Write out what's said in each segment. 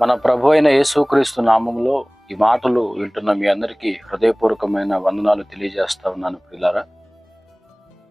మన ప్రభు అయిన యేసుక్రీస్తు నామంలో ఈ మాటలు వింటున్న మీ అందరికీ హృదయపూర్వకమైన వందనాలు తెలియజేస్తా ఉన్నాను పిల్లారా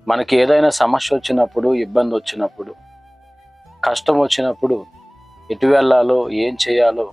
మనకి ఏదైనా సమస్య వచ్చినప్పుడు ఇబ్బంది వచ్చినప్పుడు కష్టం వచ్చినప్పుడు ఎటు వెళ్ళాలో ఏం చేయాలో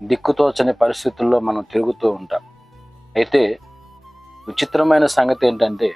దిక్కుతోచని పరిస్థితుల్లో మనం తిరుగుతూ ఉంటాం. అయితే విచిత్రమైన సంగతి ఏంటంటే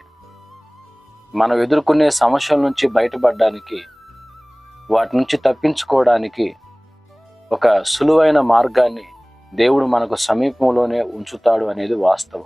మనం ఎదుర్కొనే సమస్యల నుంచి బయటపడడానికి వాటి నుంచి తప్పించుకోవడానికి ఒక సులువైన మార్గాన్ని దేవుడు మనకు సమీపంలోనే ఉంచుతాడు అనేది వాస్తవం.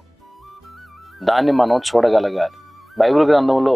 దాన్ని మనం చూడగలగాలి. బైబిల్ గ్రంథంలో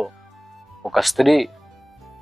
ఒక స్త్రీ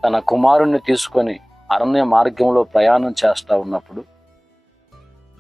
తన కుమారుణ్ణి తీసుకొని అరణ్య మార్గంలో ప్రయాణం చేస్తూ ఉన్నప్పుడు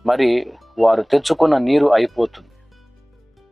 మరి వారు తెచ్చుకున్న నీరు అయిపోతుంది.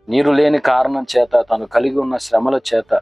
నీరు లేని కారణం చేత తను కలిగి ఉన్న శ్రమల చేత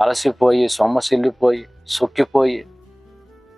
అలసిపోయి సొమ్మసిల్లిపోయి సొక్కిపోయి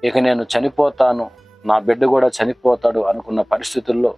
ఇక నేను చనిపోతాను నా బిడ్డ కూడా చనిపోతాడు అనుకున్న పరిస్థితుల్లో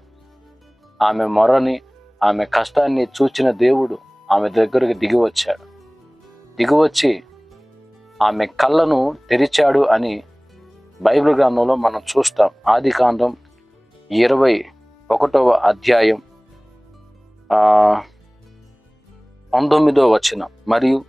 ఆమె మొరని ఆమె కష్టాన్ని చూచిన దేవుడు ఆమె దగ్గరకు దిగి వచ్చాడు. దిగివచ్చి ఆమె కళ్ళను తెరిచాడు అని బైబిల్ గ్రంథంలో మనం చూస్తాం. ఆది కాండం ఇరవై ఒకటవ అధ్యాయం పంతొమ్మిదో వచనం. మరియు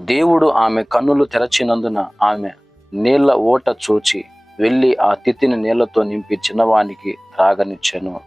దేవుడు ఆమె కన్నులు తెరచినందున ఆమె నీళ్ళ ఓట చూచి వెళ్ళి ఆ తిత్తిని నీళ్ళతో నింపి చిన్నవానికి త్రాగనిచ్చాను.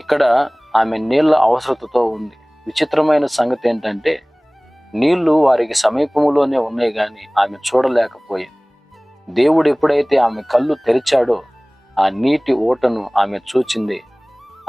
ఇక్కడ ఆమె నీళ్ళ అవసరతతో ఉంది. విచిత్రమైన సంగతి ఏంటంటే నీళ్ళు వారికి సమీపంలోనే ఉన్నాయి కానీ ఆమె చూడలేకపోయింది. దేవుడు ఎప్పుడైతే ఆమె కళ్ళు తెరిచాడో ఆ నీటి ఓటను ఆమె చూచింది.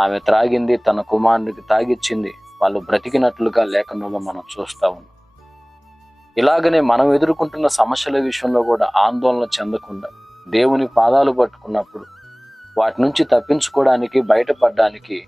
ఆమె త్రాగింది తన కుమారునికి తాగిచ్చింది. వాళ్ళు బ్రతికినట్లుగా లేఖనంలో మనం చూస్తా ఉన్నాం. ఇలాగనే మనం ఎదుర్కొంటున్న సమస్యల విషయంలో కూడా ఆందోళన చెందకుండా దేవుని పాదాలు పట్టుకున్నప్పుడు వాటి నుంచి తప్పించుకోవడానికి బయటపడడానికి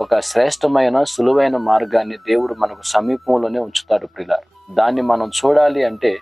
ఒక శ్రేష్టమైన సులువైన మార్గాన్ని దేవుడు మనకు సమీపంలోనే ఉంచుతాడు ప్రిలారు దాన్ని మనం చూడాలి అంటే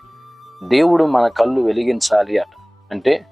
దేవుడు మన కళ్ళు వెలిగించాలి అట. అంటే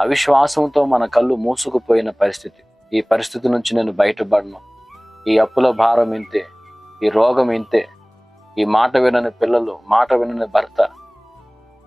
అవిశ్వాసంతో మన కళ్ళు మూసుకుపోయిన పరిస్థితి. ఈ పరిస్థితి నుంచి నేను బయటపడను. ఈ అప్పుల భారం ఇంతే ఈ రోగం ఇంతే ఈ మాట వినని పిల్లలు మాట వినని భర్త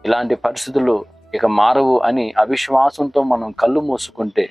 ఇలాంటి పరిస్థితులు ఇక మారవు అని అవిశ్వాసంతో మనం కళ్ళు మూసుకుంటే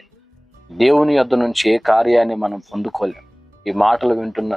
దేవుని యొద్ద నుంచి ఏ కార్యాన్ని మనం పొందుకోలేం. ఈ మాటలు వింటున్న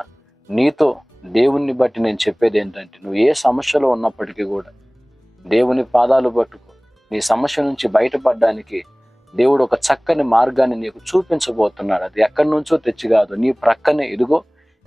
నీతో దేవుణ్ణి బట్టి నేను చెప్పేది ఏంటంటే నువ్వు ఏ సమస్యలో ఉన్నప్పటికీ కూడా దేవుని పాదాలు పట్టుకో. నీ సమస్య నుంచి బయటపడడానికి దేవుడు ఒక చక్కని మార్గాన్ని నీకు చూపించబోతున్నాడు. అది ఎక్కడి నుంచో తెచ్చి కాదు నీ ప్రక్కనే ఇదిగో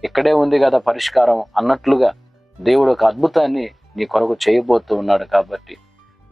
ఇక్కడే ఉంది కదా పరిష్కారం అన్నట్లుగా దేవుడు ఒక అద్భుతాన్ని నీ కొరకు చేయబోతూ ఉన్నాడు కాబట్టి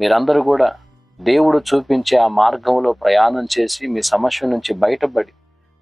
మీరందరూ కూడా దేవుడు చూపించే ఆ మార్గంలో ప్రయాణం చేసి మీ సమస్య నుంచి బయటపడి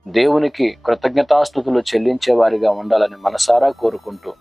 దేవునికి కృతజ్ఞతాస్థుతులు చెల్లించే వారిగా ఉండాలని మనసారా కోరుకుంటూ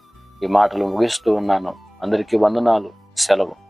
ఈ మాటలు ముగిస్తూ ఉన్నాను. అందరికీ వందనాలు. సెలవు.